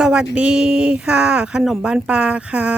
สวัสดีค่ะ ขนมบ้านปลาค่ะ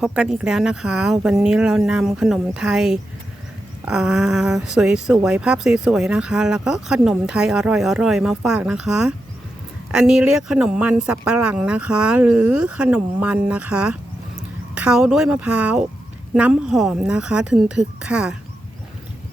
พบกันอีกแล้วนะคะ วันนี้เรานำขนมไทยสวยๆภาพสวยๆนะคะ แล้วก็ขนมไทยอร่อยๆมาฝากนะคะ อันนี้เรียกขนมมันสับปะหลังนะคะ หรือขนมมันนะคะเขาด้วยมะพร้าวน้ำหอมนะคะถึงถึกค่ะ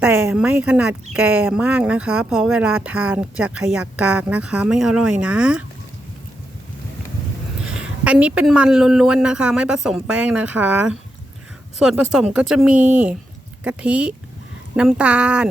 แต่ไม่ขนาดแก่มากนะคะ เพราะเวลาทานจะขยักกากนะคะ ไม่อร่อยนะ อันนี้เป็นมันล้วนๆนะคะ ไม่ผสมแป้งนะคะ ส่วนผสมก็จะมีกะทิ น้ำตาล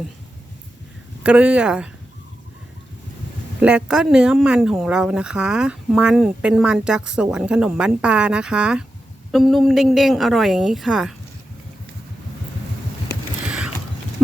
เกลือ และก็เนื้อมันของเรานะคะ มันเป็นมันจากสวนขนมบ้านปลานะคะ นุ่มๆเด้งๆ อร่อยอย่างนี้ค่ะ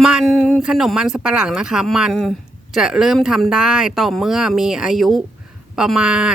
มันขนมมันสับปะหลังนะคะ มันจะเริ่มทำได้ต่อเมื่อมีอายุประมาณ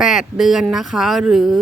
8 เดือนนะคะ หรือ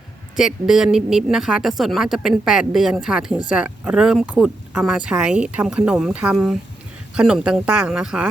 7 เดือนนิดๆนะคะ แต่ส่วนมากจะเป็น 8 เดือนค่ะ ถึงจะเริ่มขุดเอามาใช้ทำขนมทำขนมต่างๆนะคะ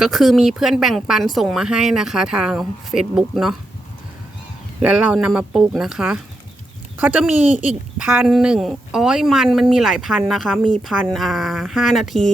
ก็คือมีเพื่อนแบ่งปันส่งมาให้นะคะ ทาง Facebook เนาะแล้วเรานำมาปลูกนะคะเขาจะมีอีกพันหนึ่งอ้อยมันมันมีหลายพันนะคะ มีพันอ่าห้านาที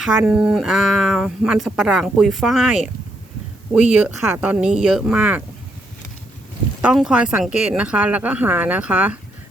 พันอ่ามันสับปะหลังปุยฝ้าย อุ้ยเยอะค่ะ ตอนนี้เยอะมาก ต้องคอยสังเกตนะคะ แล้วก็หานะคะ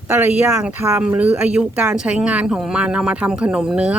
แต่ละอย่างทำหรืออายุการใช้งานของมันเอามาทำขนมเนื้อ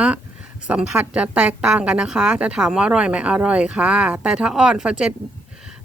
สัมผัสจะแตกต่างกันนะคะ จะถามว่าอร่อยไหมอร่อยค่ะ แต่ถ้าอ่อนฟ้าเจ็ด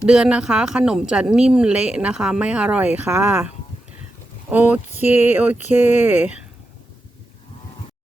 เดือนนะคะ ขนมจะนิ่มเละนะคะ ไม่อร่อยค่ะ โอเค โอเค